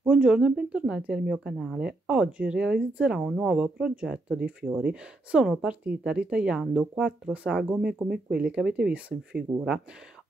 Buongiorno e bentornati al mio canale. Oggi realizzerò un nuovo progetto di fiori. Sono partita ritagliando quattro sagome come quelle che avete visto in figura.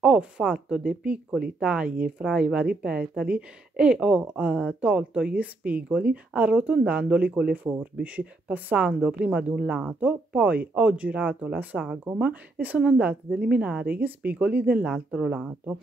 Ho fatto dei piccoli tagli fra i vari petali e ho eh, tolto gli spigoli arrotondandoli con le forbici, passando prima da un lato, poi ho girato la sagoma e sono andata ad eliminare gli spigoli dell'altro lato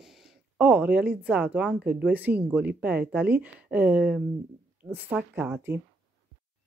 ho realizzato anche due singoli petali ehm, staccati.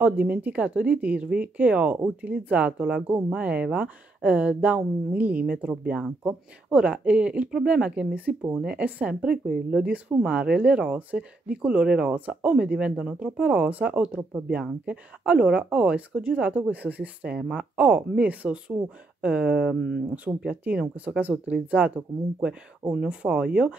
Ho dimenticato di dirvi che ho utilizzato la gomma Eva eh, da un millimetro bianco. Ora, eh, il problema che mi si pone è sempre quello di sfumare le rose di colore rosa, o mi diventano troppo rosa o troppo bianche. Allora ho escogitato questo sistema, ho messo su ehm, su un piattino, in questo caso ho utilizzato comunque un foglio,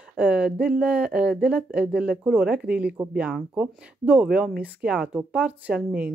eh, del, eh, della, eh, del colore acrilico bianco dove ho mischiato parzialmente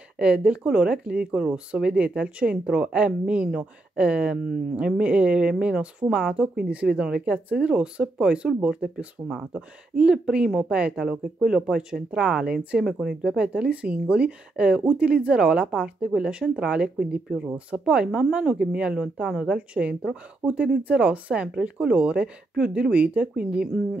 eh, del colore acrilico rosso. Vedete al centro è meno ehm, è, me- è meno sfumato, quindi si vedono le chiazze di rosso e poi sul bordo è più sfumato. Il primo petalo, che è quello poi centrale, insieme con i due petali singoli, eh, utilizzerò la parte quella centrale e quindi più rossa. Poi man mano che mi allontano dal centro utilizzerò sempre il colore più diluito e quindi mh, mm,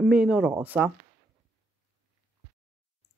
meno rosa.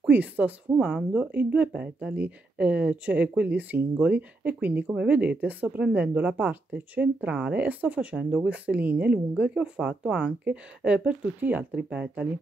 Qui sto sfumando i due petali, eh, cioè quelli singoli, e quindi come vedete sto prendendo la parte centrale e sto facendo queste linee lunghe che ho fatto anche eh, per tutti gli altri petali.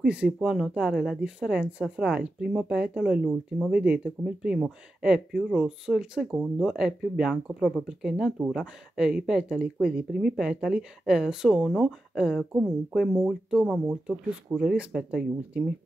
Qui si può notare la differenza fra il primo petalo e l'ultimo. Vedete come il primo è più rosso e il secondo è più bianco, proprio perché in natura eh, i petali, quelli primi petali, eh, sono eh, comunque molto ma molto più scuri rispetto agli ultimi.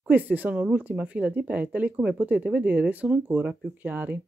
Questi sono l'ultima fila di petali, come potete vedere sono ancora più chiari.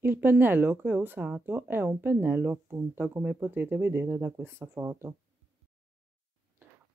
Il pennello che ho usato è un pennello a punta, come potete vedere da questa foto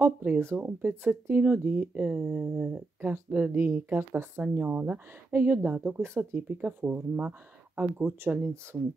ho preso un pezzettino di, eh, car- di carta stagnola e gli ho dato questa tipica forma a goccia all'insù.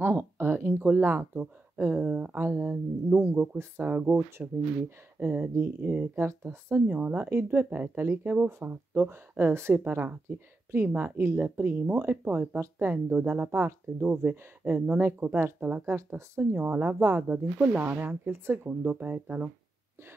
Ho eh, incollato eh, lungo questa goccia quindi eh, di eh, carta stagnola i due petali che avevo fatto eh, separati prima il primo e poi partendo dalla parte dove non è coperta la carta stagnola vado ad incollare anche il secondo petalo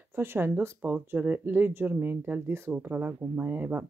facendo sporgere leggermente al di sopra la gomma eva.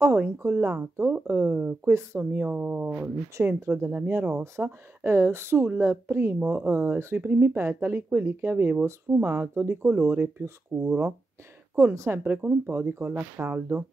Ho incollato eh, questo mio il centro della mia rosa eh, sul primo, eh, sui primi petali, quelli che avevo sfumato di colore più scuro, con, sempre con un po' di colla a caldo.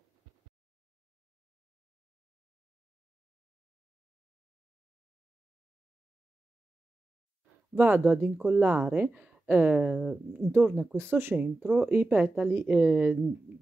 Vado ad incollare eh, intorno a questo centro i petali eh,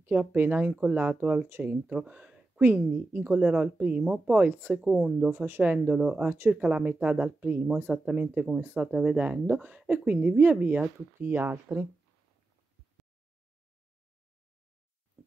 che ho appena incollato al centro. Quindi incollerò il primo, poi il secondo facendolo a circa la metà dal primo, esattamente come state vedendo, e quindi via via tutti gli altri.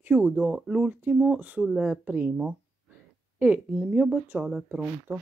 Chiudo l'ultimo sul primo e il mio bocciolo è pronto.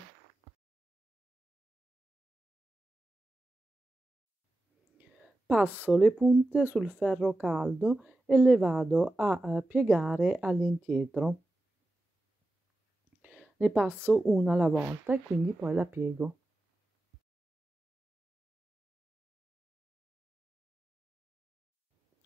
Passo le punte sul ferro caldo e le vado a piegare all'indietro. Ne passo una alla volta e quindi poi la piego.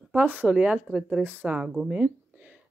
Passo le altre tre sagome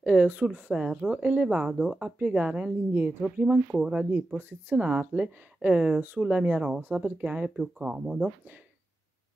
eh, sul ferro e le vado a piegare all'indietro prima ancora di posizionarle eh, sulla mia rosa perché è più comodo.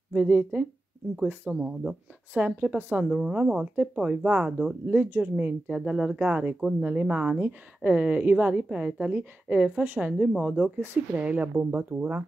Vedete? In questo modo, sempre passandolo una volta e poi vado leggermente ad allargare con le mani eh, i vari petali eh, facendo in modo che si crei la bombatura.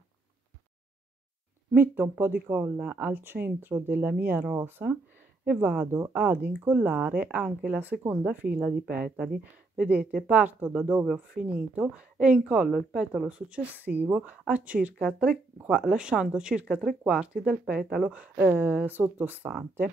Metto un po' di colla al centro della mia rosa e vado ad incollare anche la seconda fila di petali Vedete, parto da dove ho finito e incollo il petalo successivo a circa 3, lasciando circa tre quarti del petalo eh, sottostante.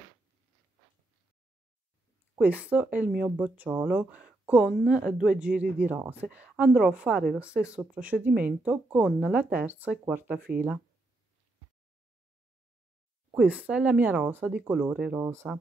Questo è il mio bocciolo con due giri di rose. Andrò a fare lo stesso procedimento con la terza e quarta fila. Questa è la mia rosa di colore rosa.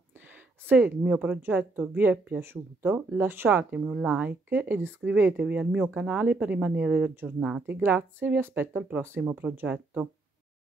Se il mio progetto vi è piaciuto lasciatemi un like ed iscrivetevi al mio canale per rimanere aggiornati. Grazie, vi aspetto al prossimo progetto.